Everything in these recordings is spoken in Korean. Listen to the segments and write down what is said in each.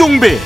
김종배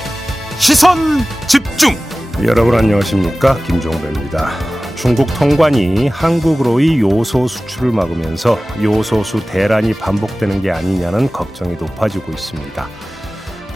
시선 집중 여러분 안녕하십니까 김종배입니다. 중국 통관이 한국으로의 요소 수출을 막으면서 요소수 대란이 반복되는 게 아니냐는 걱정이 높아지고 있습니다.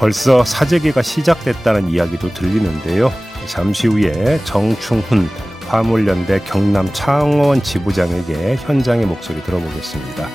벌써 사재기가 시작됐다는 이야기도 들리는데요. 잠시 후에 정충훈 화물연대 경남 창원 지부장에게 현장의 목소리 들어보겠습니다.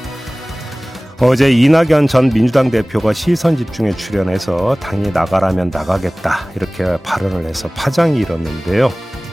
어제 이낙연 전 민주당 대표가 시선 집중에 출연해서 당이 나가라면 나가겠다 이렇게 발언을 해서 파장이 일었는데요.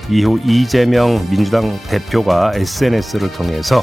이후 이재명 민주당 대표가 SNS를 통해서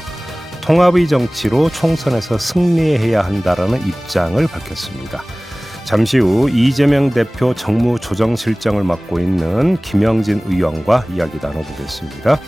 통합의 정치로 총선에서 승리해야 한다라는 입장을 밝혔습니다. 잠시 후 이재명 대표 정무조정실장을 맡고 있는 김영진 의원과 이야기 나눠보겠습니다.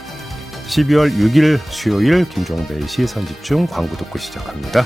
12월 6일 수요일 김종배의 시선집중 광고 듣고 시작합니다.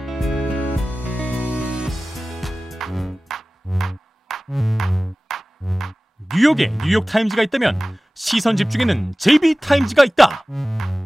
뉴욕에 뉴욕 타임즈가 있다면 시선 집중에는 JB타임즈가 있다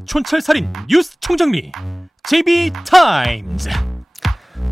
촌철살인 뉴스 총정리 JB타임즈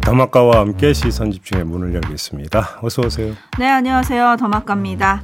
더마카와 함께 시선 집중의 문을 열겠습니다. 어서 오세요. 네, 안녕하세요. 더마카입니다.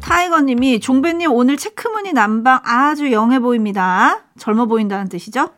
타이거님이 종배님 오늘 체크무늬 남방 아주 young해 보입니다. 젊어 보인다는 뜻이죠?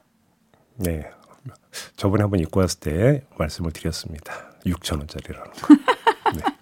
네. 저번에 한번 입고 왔을 때 말씀을 드렸습니다. 6천 원짜리라는 거. 네.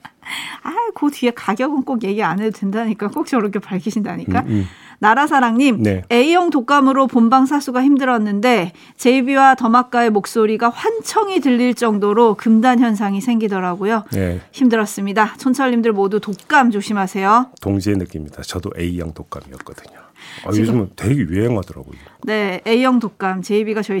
아, 그 뒤에 가격은 꼭 얘기 안 해도 된다니까. 꼭 저렇게 밝히신다니까. 음, 음. 나라사랑님, 네. A형 독감으로 본방 사수가 힘들었는데 제이비와 더마카의 목소리가 환청이 들릴 정도로 금단 현상이 생기더라고요. 네. 힘들었습니다. 촌철님들 모두 독감 조심하세요. 동지의 느낌입니다. 저도 A형 독감이었거든요. 아, 요즘은 되게 유행하더라고요. 네, A형 독감 제이비가 저희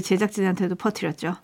제작진한테도 퍼뜨렸죠.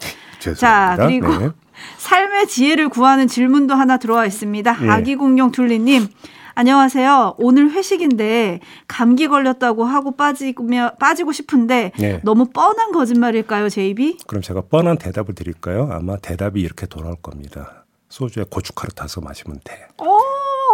자, 그리고 네. 삶의 지혜를 구하는 질문도 하나 들어와 있습니다. 네. 아기 공룡 둘리님. 안녕하세요. 오늘 회식인데 감기 걸렸다고 하고 빠지며 빠지고 싶은데 네. 너무 뻔한 거짓말일까요, 제이비? 그럼 제가 뻔한 대답을 드릴까요? 아마 대답이 이렇게 돌아올 겁니다. 소주에 고춧가루 타서 마시면 돼. 오,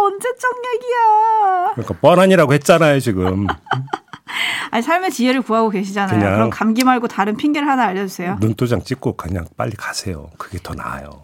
언제적 얘기야. 그러니까 뻔한이라고 했잖아요, 지금. 아니 삶의 지혜를 구하고 계시잖아요. 그럼 감기 말고 다른 핑계를 하나 알려주세요. 눈도장 찍고 그냥 빨리 가세요. 그게 더 나아요.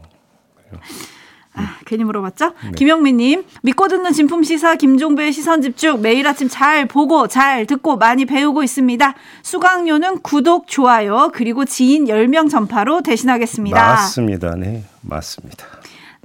아, 괜히 물어봤죠? 네. 김영민님, 믿고 듣는 진품 시사 김종배의 시선 집중 매일 아침 잘 보고 잘 듣고 많이 배우고 있습니다. 수강료는 구독, 좋아요, 그리고 지인 10명 전파로 대신하겠습니다. 맞습니다. 네, 맞습니다.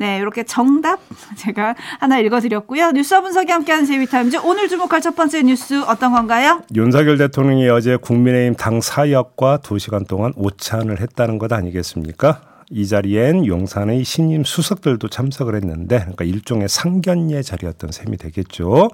네, 이렇게 정답 제가 하나 읽어드렸고요. 뉴스와 분석이 함께하는 제이비타임즈 오늘 주목할 첫 번째 뉴스 어떤 건가요? 윤석열 대통령이 어제 국민의힘 당 사역과 2시간 동안 오찬을 했다는 것 아니겠습니까? 이 자리엔 용산의 신임 수석들도 참석을 했는데 그러니까 일종의 상견례 자리였던 셈이 되겠죠.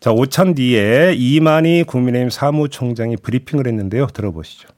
자, 오찬 뒤에 이만희 국민의힘 사무총장이 브리핑을 했는데요. 들어보시죠.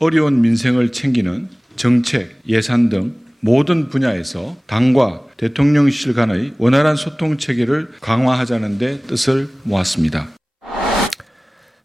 어려운 민생을 챙기는 정책, 예산 등 모든 분야에서 당과 대통령실 간의 원활한 소통 체계를 강화하자는 데 뜻을 모았습니다.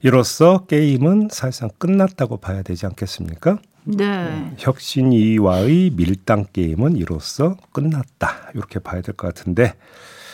이로써 게임은 사실상 끝났다고 봐야 되지 않겠습니까? 네. 혁신이와의 밀당 게임은 이로써 끝났다. 이렇게 봐야 될 것 같은데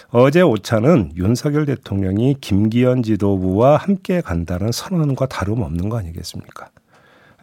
어제 오차는 윤석열 대통령이 김기현 지도부와 함께 간다는 선언과 다름없는 거 아니겠습니까?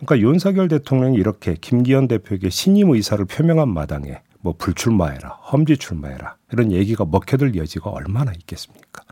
그러니까 윤석열 대통령이 이렇게 김기현 대표에게 신임 의사를 표명한 마당에 뭐 불출마해라, 험지 출마해라 이런 얘기가 먹혀들 여지가 얼마나 있겠습니까?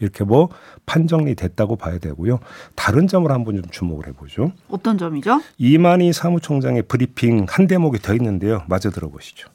이렇게 뭐 판정이 됐다고 봐야 되고요. 다른 점을 한번 좀 주목을 해보죠. 어떤 점이죠? 이만희 사무총장의 브리핑 한 대목이 더 있는데요. 마저 들어보시죠.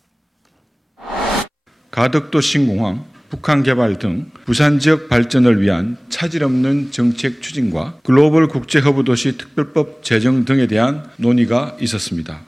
가덕도 신공항, 북항 개발 등 부산 지역 발전을 위한 차질 없는 정책 추진과 글로벌 국제 허브 도시 특별법 제정 등에 대한 논의가 있었습니다.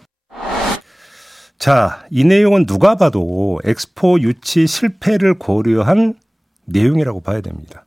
자, 이 내용은 누가 봐도 엑스포 유치 실패를 고려한 내용이라고 봐야 됩니다.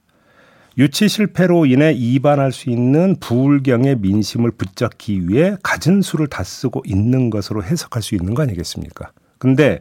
유치 실패로 인해 이반할 수 있는 부울경의 민심을 붙잡기 위해 갖은 수를 다 쓰고 있는 것으로 해석할 수 있는 거 아니겠습니까? 근데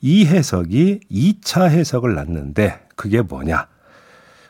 이 해석이 2차 해석을 낳는데 그게 뭐냐?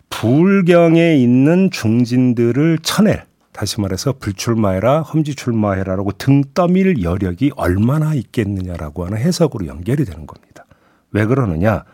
불경에 있는 중진들을 쳐낼 다시 말해서 불출마해라 험지 출마해라라고 등 떠밀 여력이 얼마나 있겠느냐라고 하는 해석으로 연결이 되는 겁니다. 왜 그러느냐?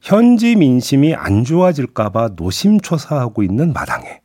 현지 민심이 안 좋아질까봐 노심초사하고 있는 마당에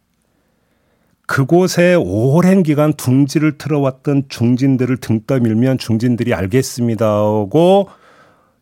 그곳에 오랜 기간 둥지를 틀어왔던 중진들을 등 떠밀면 중진들이 알겠습니다 하고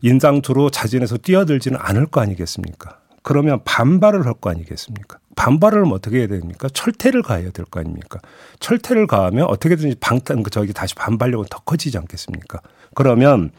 인상투로 자진해서 뛰어들지는 않을 거 아니겠습니까? 그러면 반발을 할 거 아니겠습니까? 반발을 어떻게 해야 됩니까? 철퇴를 가해야 될 거 아닙니까? 철퇴를 가하면 어떻게든지 방탄 그 저기 다시 반발력은 더 커지지 않겠습니까? 그러면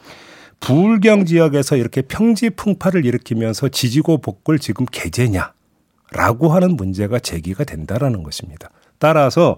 불경 지역에서 이렇게 평지 풍파를 일으키면서 지지고 복을 지금 개제냐라고 하는 문제가 제기가 된다라는 것입니다. 따라서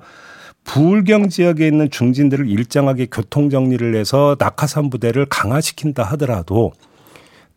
불경 지역에 있는 중진들을 일정하게 교통 정리를 해서 낙하산 부대를 강화시킨다 하더라도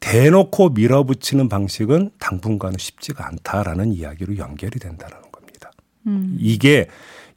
대놓고 밀어붙이는 방식은 당분간은 쉽지가 않다라는 이야기로 연결이 된다는 겁니다. 음. 이게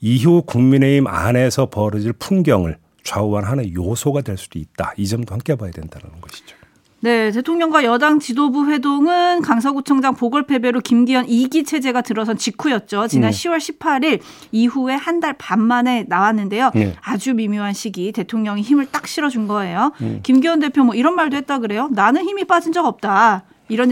이후 국민의힘 안에서 벌어질 풍경을 좌우하는 요소가 될 수도 있다. 이 점도 함께 봐야 된다는 것이죠. 네, 대통령과 여당 지도부 회동은 강서구청장 보궐 패배로 김기현 2기 체제가 들어선 직후였죠. 지난 네. 10월 18일 이후에 한 달 반 만에 나왔는데요. 네. 아주 미묘한 시기 대통령이 힘을 딱 실어준 거예요. 네. 김기현 대표 뭐 이런 말도 했다 그래요. 나는 힘이 빠진 적 없다. 이런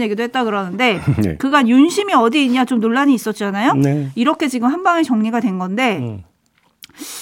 얘기도 했다 그러는데 네. 그간 윤심이 어디 있냐 좀 논란이 있었잖아요. 네. 이렇게 지금 한 방에 정리가 된 건데 음.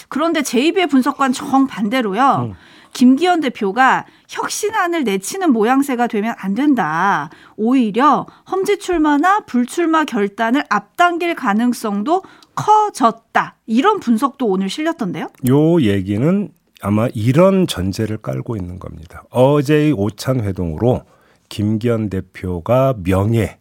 그런데 제2의 분석관 정 반대로요. 음. 김기현 대표가 혁신안을 내치는 모양새가 되면 안 된다. 오히려 험지 출마나 불출마 결단을 앞당길 가능성도 커졌다. 이런 분석도 오늘 실렸던데요. 요 얘기는 아마 이런 전제를 깔고 있는 겁니다. 어제의 오찬 회동으로 김기현 대표가 명예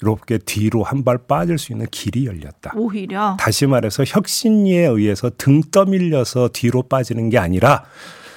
롭게 뒤로 한 발 빠질 수 있는 길이 열렸다. 오히려 다시 말해서 혁신위에 의해서 등 떠밀려서 뒤로 빠지는 게 아니라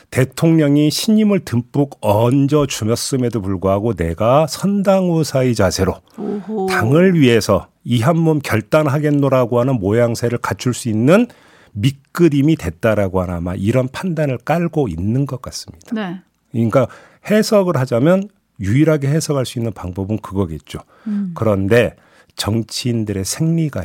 대통령이 신임을 듬뿍 얹어 주었음에도 불구하고 내가 선당우사의 자세로 오호. 당을 위해서 이 한 몸 결단하겠노라고 하는 모양새를 갖출 수 있는 밑그림이 됐다라고 하나 아마 이런 판단을 깔고 있는 것 같습니다. 네. 그러니까 해석을 하자면 유일하게 해석할 수 있는 방법은 그거겠죠. 음. 그런데 정치인들의 생리가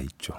있죠.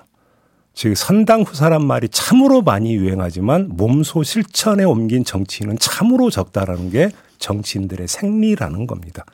즉 선당 후사란 말이 참으로 많이 유행하지만 몸소 실천에 옮긴 정치인은 참으로 적다라는 게 정치인들의 생리라는 겁니다.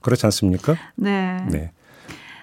그렇지 않습니까? 네. 네.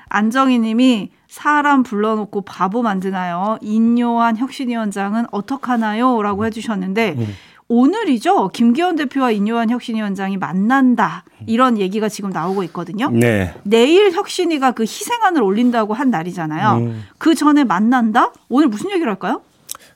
안정희 님이 사람 불러놓고 바보 만드나요? 인요한 혁신위원장은 어떡하나요? 라고 해주셨는데, 음. 오늘이죠. 김기현 대표와 인요한 혁신위원장이 만난다. 이런 얘기가 지금 나오고 있거든요. 네. 내일 혁신위가 그 희생안을 올린다고 한 날이잖아요. 음. 그 전에 만난다? 오늘 무슨 얘기를 할까요?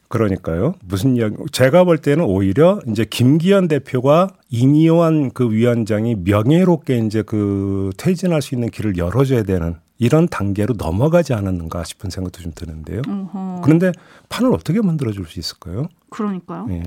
그러니까요. 무슨 이야기? 제가 볼 때는 오히려 이제 김기현 대표가 이니오한 그 위원장이 명예롭게 이제 그 퇴진할 수 있는 길을 열어줘야 되는 이런 단계로 넘어가지 않았는가 싶은 생각도 좀 드는데요. 어허. 그런데 판을 어떻게 만들어줄 수 있을까요? 그러니까요. 네.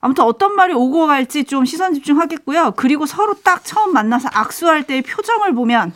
아무튼 어떤 말이 오고 갈지 좀 시선 집중하겠고요. 그리고 서로 딱 처음 만나서 악수할 때의 표정을 보면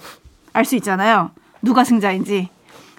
알 수 있잖아요. 누가 승자인지.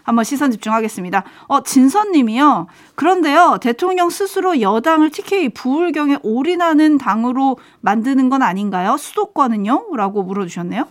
한번 시선 집중하겠습니다. 어, 진선 님이요. 그런데요, 대통령 스스로 여당을 TK 부울경에 올인하는 당으로 만드는 건 아닌가요? 수도권은요? 라고 물어주셨네요.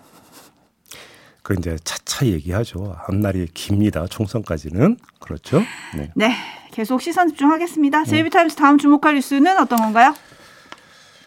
그 이제 차차 얘기하죠. 앞날이 깁니다. 총선까지는. 그렇죠. 네. 네. 계속 시선 집중하겠습니다. 네. 제이비타임스 다음 주목할 뉴스는 어떤 건가요?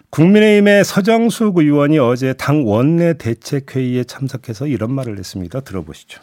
국민의힘의 서정숙 의원이 어제 당 원내 대책회의에 참석해서 이런 말을 했습니다. 들어보시죠.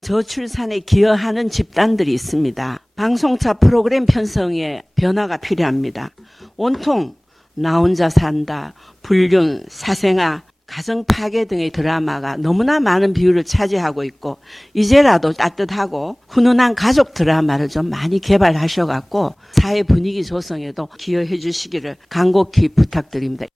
저출산에 기여하는 집단들이 있습니다. 방송차 프로그램 편성에 변화가 필요합니다. 온통 나 혼자 산다, 불륜, 사생아, 가정 파괴 등의 드라마가 너무나 많은 비율을 차지하고 있고 이제라도 따뜻하고 훈훈한 가족 드라마를 좀 많이 개발하셔 갖고 사회 분위기 조성에도 기여해 주시기를 간곡히 부탁드립니다.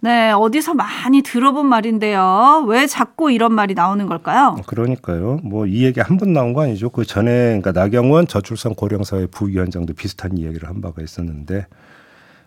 네, 어디서 많이 들어본 말인데요. 왜 자꾸 이런 말이 나오는 걸까요? 그러니까요. 뭐 이 얘기 한 번 나온 거 아니죠. 그 전에 그러니까 나경원 저출산 고령사회 부위원장도 비슷한 이야기를 한 바가 있었는데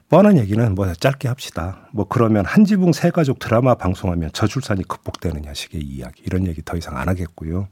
뻔한 얘기는 뭐 짧게 합시다. 뭐 그러면 한 지붕 세 가족 드라마 방송하면 저출산이 극복되느냐 식의 이야기 이런 얘기 더 이상 안 하겠고요.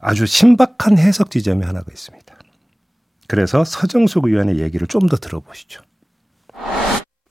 아주 신박한 해석 지점이 하나가 있습니다. 그래서 서정숙 의원의 얘기를 좀 더 들어보시죠.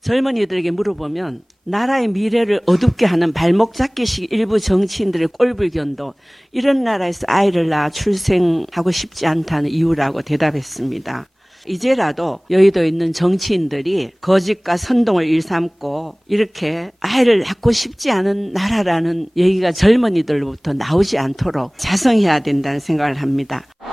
젊은이들에게 물어보면 나라의 미래를 어둡게 하는 발목 잡기식 일부 정치인들의 꼴불견도 이런 나라에서 아이를 낳아 출생하고 싶지 않다는 이유라고 대답했습니다. 이제라도 여의도에 있는 정치인들이 거짓과 선동을 일삼고 이렇게 아이를 낳고 싶지 않은 나라라는 얘기가 젊은이들로부터 나오지 않도록 자성해야 된다는 생각을 합니다.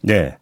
네.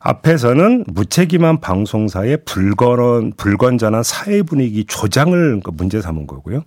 앞에서는 무책임한 방송사의 불건, 불건전한 사회 분위기 조장을 그 문제 삼은 거고요.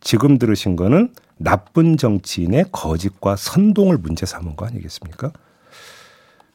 지금 들으신 거는 나쁜 정치인의 거짓과 선동을 문제 삼은 거 아니겠습니까?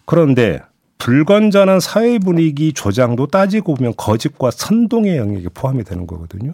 그런데 불건전한 사회 분위기 조장도 따지고 보면 거짓과 선동의 영역에 포함이 되는 거거든요.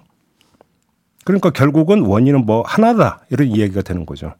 그러니까 결국은 원인은 뭐 하나다 이런 이야기가 되는 거죠.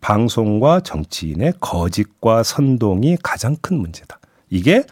방송과 정치인의 거짓과 선동이 가장 큰 문제다. 이게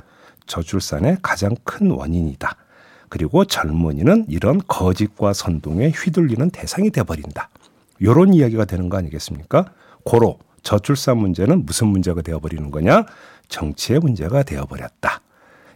저출산의 가장 큰 원인이다. 그리고 젊은이는 이런 거짓과 선동에 휘둘리는 대상이 돼버린다. 요런 이야기가 되는 거 아니겠습니까? 고로 저출산 문제는 무슨 문제가 되어버리는 거냐? 정치의 문제가 되어버렸다.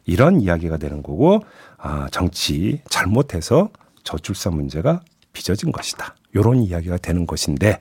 이런 이야기가 되는 거고, 아, 정치 잘못해서 저출산 문제가 빚어진 것이다. 요런 이야기가 되는 것인데,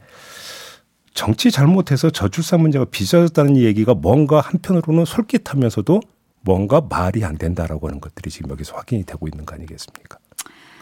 정치 잘못해서 저출산 문제가 빚어졌다는 얘기가 뭔가 한편으로는 솔깃하면서도 뭔가 말이 안 된다라고 하는 것들이 지금 여기서 확인이 되고 있는 거 아니겠습니까?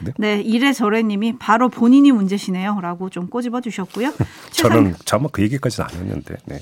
네, 네 이래저래 님이 바로 본인이 문제시네요. 라고 좀 꼬집어 주셨고요. 저는 정말 그 얘기까지는 안 했는데. 네.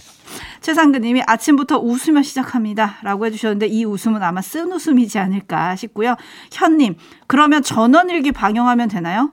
최상근 님이 아침부터 웃으며 시작합니다. 라고 해주셨는데 이 웃음은 아마 쓴 웃음이지 않을까 싶고요. 현님, 그러면 전원일기 방영하면 되나요?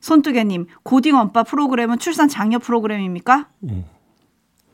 손뜨개님, 고딩 엄빠 프로그램은 출산 장려 프로그램입니까? 음.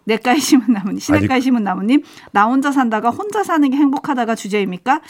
내과의 심은 나무님, 시내과의 심은 나무님, 나 혼자 산다가 혼자 사는 게 행복하다가 주제입니까?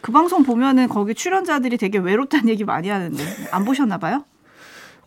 그 방송 보면은 거기 출연자들이 되게 외롭다는 얘기 많이 하는데 안 보셨나 봐요?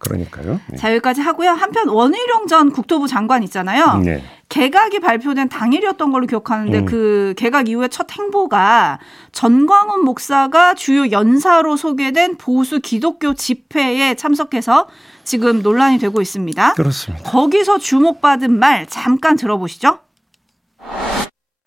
그러니까요. 네. 자 여기까지 하고요. 한편 원희룡 전 국토부 장관 있잖아요. 네. 개각이 발표된 당일이었던 걸로 기억하는데 음. 그 개각 이후에 첫 행보가 전광훈 목사가 주요 연사로 소개된 보수 기독교 집회에 참석해서 지금 논란이 되고 있습니다. 그렇습니다. 거기서 주목받은 말 잠깐 들어보시죠.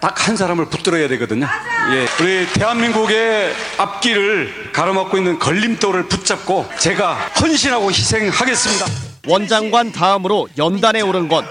딱 한 사람을 붙들어야 되거든요. 예, 우리 대한민국의 앞길을 가로막고 있는 걸림돌을 붙잡고 제가 헌신하고 희생하겠습니다. 원장관 다음으로 연단에 오른 건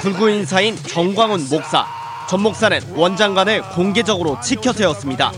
불구 인사인 정광훈 목사. 전 목사는 원장관을 공개적으로 치켜 세웠습니다.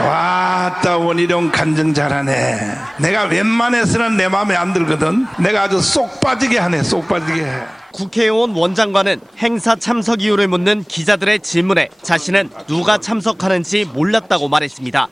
와 따 원희룡 간증 잘하네. 내가 웬만해서는 내 마음에 안 들거든. 내가 아주 쏙 빠지게 하네. 쏙 빠지게 해. 국회의원 원장관은 행사 참석 이유를 묻는 기자들의 질문에 자신은 누가 참석하는지 몰랐다고 말했습니다.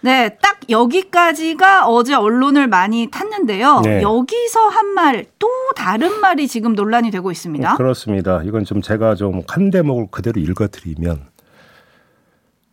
네, 딱 여기까지가 어제 언론을 많이 탔는데요. 네. 여기서 한 말, 또 다른 말이 지금 논란이 되고 있습니다. 그렇습니다. 이건 좀 제가 좀 한 대목을 그대로 읽어드리면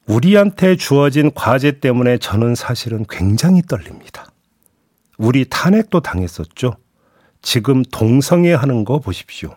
우리한테 주어진 과제 때문에 저는 사실은 굉장히 떨립니다. 우리 탄핵도 당했었죠. 지금 동성애 하는 거 보십시오.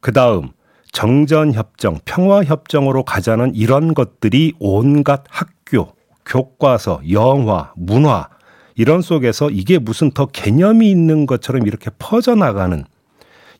그 다음 정전협정, 평화협정으로 가자는 이런 것들이 온갖 학교, 교과서, 영화, 문화 이런 속에서 이게 무슨 더 개념이 있는 것처럼 이렇게 퍼져나가는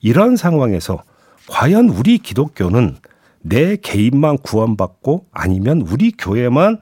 이런 상황에서 과연 우리 기독교는 내 개인만 구원받고 아니면 우리 교회만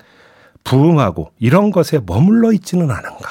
부흥하고 이런 것에 머물러 있지는 않은가?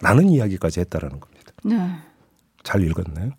라는 이야기까지 했다라는 겁니다. 네. 잘 읽었나요?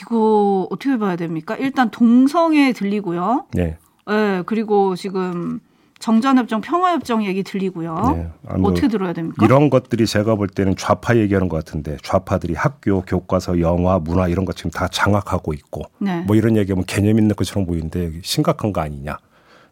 이거 어떻게 봐야 됩니까? 일단 동성애 들리고요. 네. 네 그리고 지금 정전협정, 평화협정 얘기 들리고요. 네. 아, 뭐 어떻게 들어야 됩니까? 이런 것들이 제가 볼 때는 좌파 얘기하는 것 같은데 좌파들이 학교, 교과서, 영화, 문화 이런 것 지금 다 장악하고 있고 네. 뭐 이런 얘기하면 개념 있는 것처럼 보이는데 심각한 거 아니냐.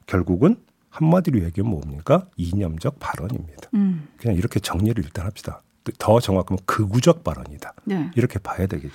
결국은 한마디로 얘기하면 뭡니까? 이념적 발언입니다. 음. 그냥 이렇게 정리를 일단 합시다. 더 정확하면 극우적 발언이다. 네. 이렇게 봐야 되겠죠.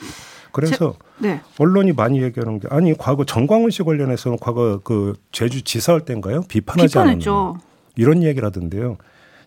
그래서 제, 네. 언론이 많이 얘기하는 게 아니 과거 정광훈 씨 관련해서는 과거 그 제주 지사할 때인가요? 비판하지 않았죠. 이런 얘기를 하던데요.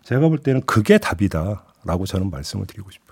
제가 볼 때는 그게 답이다라고 저는 말씀을 드리고 싶어요.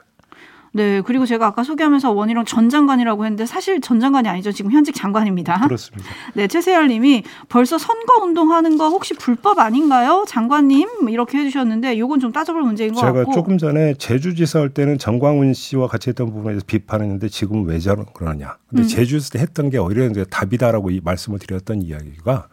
네, 그리고 제가 아까 소개하면서 원희룡 전 장관이라고 했는데 사실 전 장관이 아니죠. 지금 현직 장관입니다. 그렇습니다. 네, 최세열 님이 벌써 선거 운동하는 거 혹시 불법 아닌가요? 장관님 이렇게 해주셨는데 이건 좀 따져볼 문제인 것 제가 같고. 제가 조금 전에 제주지사 할 때는 정광훈 씨와 같이 했던 부분에서 비판했는데 지금은 왜 저러 그러냐. 근데 음. 제주에서 했던 게 오히려 이제 답이다라고 이 말씀을 드렸던 이야기가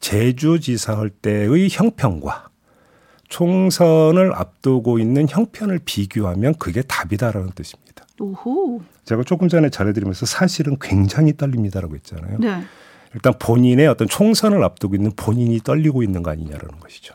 제주지사 할 때의 형평과 총선을 앞두고 있는 형편을 비교하면 그게 답이다라는 뜻입니다. 오호. 제가 조금 전에 전해드리면서 사실은 굉장히 떨립니다라고 했잖아요. 네. 일단 본인의 어떤 총선을 앞두고 있는 본인이 떨리고 있는 거 아니냐라는 것이죠.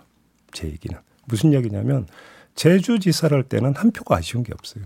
제 얘기는 무슨 얘기냐면 제주지사를 할 때는 한 표가 아쉬운 게 없어요.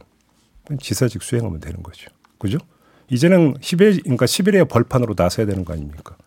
지사직 수행하면 되는 거죠. 그죠? 이제는 11, 그러니까 11회 벌판으로 나서야 되는 거 아닙니까?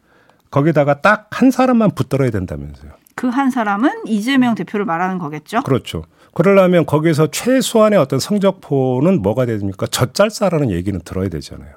거기다가 딱 한 사람만 붙들어야 된다면서요. 그 한 사람은 이재명 대표를 말하는 거겠죠? 그렇죠. 그러려면 거기서 최소한의 어떤 성적포는 뭐가 됩니까? 젖잘싸라는 얘기는 들어야 되잖아요.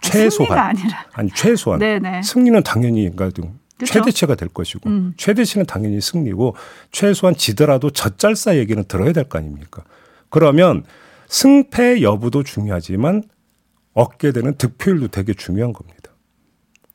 최소한 아니라 아니 최소한 네네. 승리는 당연히 그러니까 그렇죠? 최대치가 될 것이고 음. 최대치는 당연히 승리고 최소한 지더라도 젖잘싸 얘기는 들어야 될 거 아닙니까? 그러면 승패 여부도 중요하지만 얻게 되는 득표율도 되게 중요한 겁니다.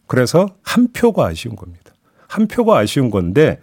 그래서 한 표가 아쉬운 겁니다. 한 표가 아쉬운 건데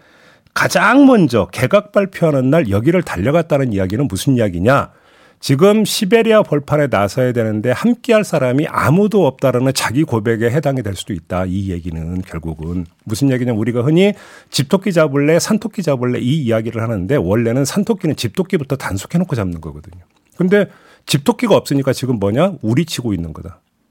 가장 먼저 개각 발표하는 날 여기를 달려갔다는 이야기는 무슨 이야기냐? 지금 시베리아 벌판에 나서야 되는데 함께 할 사람이 아무도 없다라는 자기 고백에 해당이 될 수도 있다. 이 얘기는 결국은 무슨 얘기냐 우리가 흔히 집토끼 잡을래 산토끼 잡을래 이 이야기를 하는데 원래는 산토끼는 집토끼부터 단속해 놓고 잡는 거거든요. 근데 집토끼가 없으니까 지금 뭐냐? 우리 치고 있는 거다.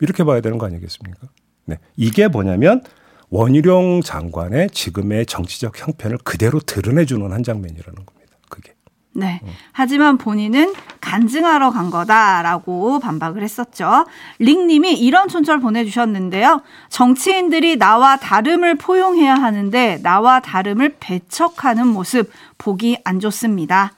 이렇게 봐야 되는 거 아니겠습니까? 네. 이게 뭐냐면 원희룡 장관의 지금의 정치적 형편을 그대로 드러내주는 한 장면이라는 겁니다. 그게. 네. 어. 하지만 본인은 간증하러 간 거다라고 반박을 했었죠. 링님이 이런 촌철 보내주셨는데요. 정치인들이 나와 다름을 포용해야 하는데 나와 다름을 배척하는 모습 보기 안 좋습니다.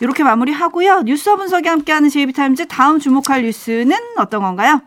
이렇게 마무리하고요. 뉴스 분석이 함께하는 제이비타임즈 다음 주목할 뉴스는 어떤 건가요?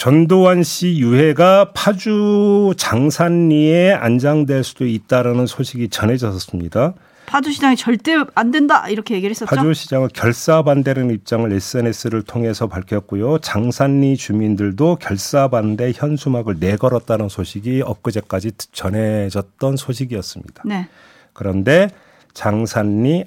전도환 씨 유해가 파주 장산리에 안장될 수도 있다라는 소식이 전해졌습니다. 파주시장이 절대 안 된다 이렇게 얘기를 했었죠. 파주시장은 결사 반대라는 입장을 SNS를 통해서 밝혔고요. 장산리 주민들도 결사 반대 현수막을 내걸었다는 소식이 엊그제까지 전해졌던 소식이었습니다. 네. 그런데 장산리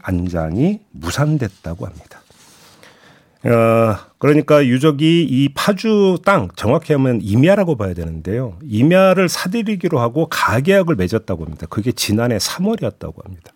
안장이 무산됐다고 합니다. 어, 그러니까 유적이 이 파주 땅 정확히 하면 임야라고 봐야 되는데요. 임야를 사들이기로 하고 가계약을 맺었다고 합니다. 그게 지난해 3월이었다고 합니다.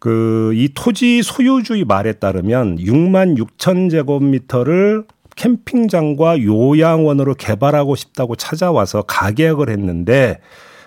그 이 토지 소유주의 말에 따르면 6만 6천 제곱미터를 캠핑장과 요양원으로 개발하고 싶다고 찾아와서 가계약을 했는데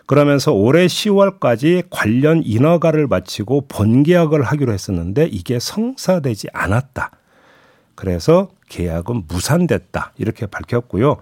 그러면서 올해 10월까지 관련 인허가를 마치고 본계약을 하기로 했었는데 이게 성사되지 않았다. 그래서 계약은 무산됐다. 이렇게 밝혔고요.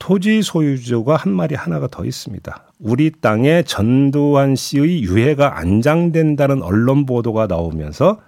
토지 소유주가 한 마리 하나가 더 있습니다. 우리 땅에 전두환 씨의 유해가 안장된다는 언론 보도가 나오면서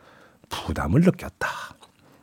부담을 느꼈다.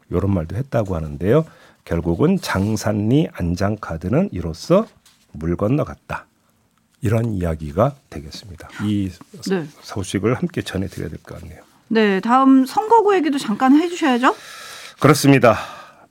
이런 말도 했다고 하는데요. 결국은 장산리 안장카드는 이로써 물 건너갔다. 이런 이야기가 되겠습니다. 이 네. 소식을 함께 전해드려야 될 것 같네요. 네, 다음 선거구 얘기도 잠깐 해주셔야죠. 그렇습니다.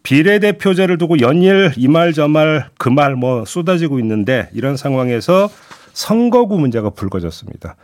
비례대표제를 두고 연일 이 말 저 말 그 말 뭐 쏟아지고 있는데 이런 상황에서 선거구 문제가 불거졌습니다.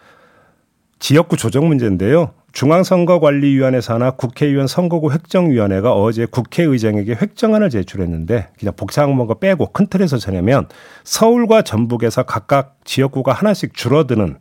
지역구 조정 문제인데요. 중앙선거관리위원회 산하 국회의원 선거구 획정위원회가 어제 국회의장에게 획정안을 제출했는데 그냥 복잡한 뭔가 빼고 큰 틀에서 전하면 서울과 전북에서 각각 지역구가 하나씩 줄어드는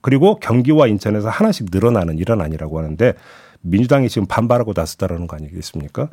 그리고 경기와 인천에서 하나씩 늘어나는 이런 안이라고 하는데 민주당이 지금 반발하고 나섰다라는 거 아니겠습니까?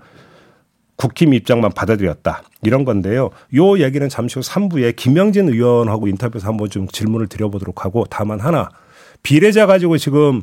국힘 입장만 받아들였다. 이런 건데요. 요 얘기는 잠시 후 3부에 김영진 의원하고 인터뷰에서 한번 좀 질문을 드려보도록 하고 다만 하나 비례제 가지고 지금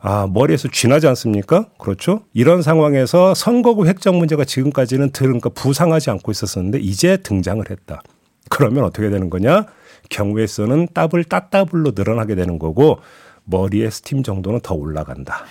아, 머리에서 쥐나지 않습니까? 그렇죠? 이런 상황에서 선거구 획정 문제가 지금까지는 들으니까 부상하지 않고 있었었는데 이제 등장을 했다. 그러면 어떻게 되는 거냐? 경우의 수는 더블 따따블로 늘어나게 되는 거고 머리의 스팀 정도는 더 올라간다.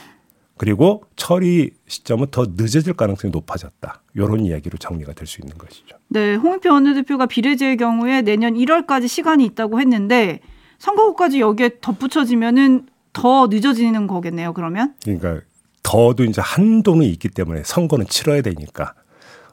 그리고 처리 시점은 더 늦어질 가능성이 높아졌다. 이런 이야기로 정리가 될 수 있는 것이죠. 네, 홍익표 원내대표가 비례제의 경우에 내년 1월까지 시간이 있다고 했는데 선거구까지 여기에 덧붙여지면은 더 늦어지는 거겠네요. 그러면? 그러니까 더도 이제 한동이 있기 때문에 선거는 치러야 되니까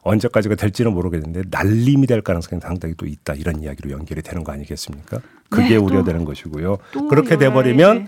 언제까지가 될지는 모르겠는데 날림이 될 가능성이 상당히 또 있다 이런 이야기로 연결이 되는 거 아니겠습니까? 그게 네, 우려되는 것이고요. 그렇게 돼 버리면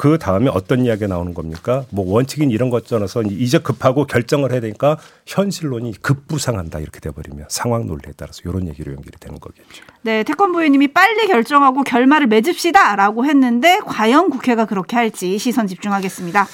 그 다음에 어떤 이야기가 나오는 겁니까? 뭐 원칙인 이런 것 떠나서 이제 급하고 결정을 해야 되니까 현실론이 급부상한다 이렇게 돼버리면 상황 논리에 따라서 이런 얘기로 연결이 되는 거겠죠. 네, 태권부의님이 빨리 결정하고 결말을 맺읍시다라고 했는데 과연 국회가 그렇게 할지 시선 집중하겠습니다.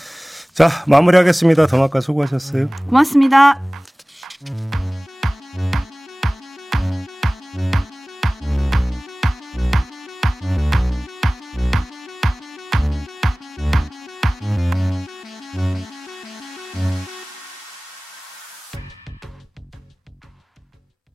자 마무리하겠습니다. 더마카 수고하셨어요. 고맙습니다.